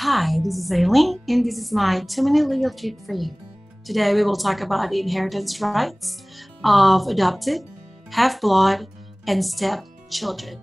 Hi, this is Aileen, and this is my two minute legal tip for you. Today, we will talk about the inheritance rights of adopted, half blood, and step children.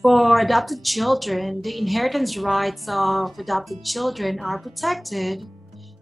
For adopted children, the inheritance rights of adopted children are protected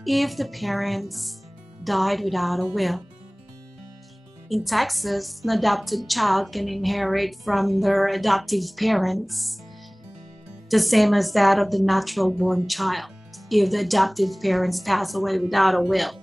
if the parents died without a will. In Texas, an adopted child can inherit from their adoptive parents the same as that of the natural born child if the adoptive parents pass away without a will.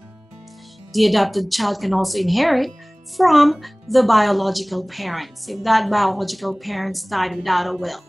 The adopted child can also inherit from the biological parents if that biological parents died without a will.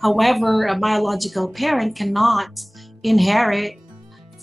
However, a biological parent cannot inherit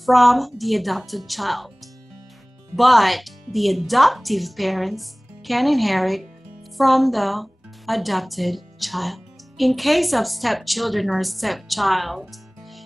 from the adopted child, but the adoptive parents can inherit from the adopted child. In case of stepchildren or stepchild,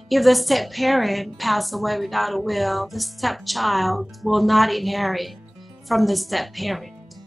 if the step parent pass away without a will, the stepchild will not inherit from the step parent.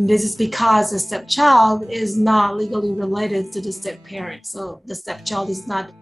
This is because the stepchild is not legally related to the step parent. So the stepchild is not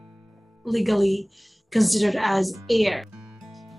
legally considered as heir.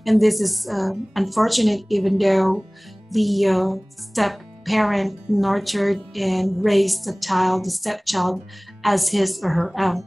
And this is um, unfortunate, even though the uh, step parent nurtured and raised the child, the stepchild, as his or her own.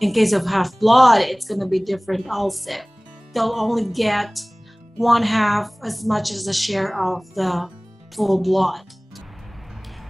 In case of half blood, it's going to be different also. They'll only get one half as much as the share of the full blood.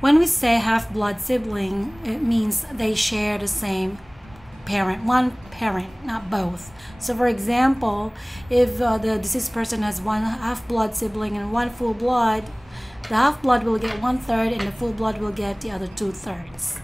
When we say half blood sibling, it means they share the same parent, one parent, not both. So, for example, if uh, the deceased person has one half blood sibling and one full blood, the half blood will get one third and the full blood will get the other two thirds.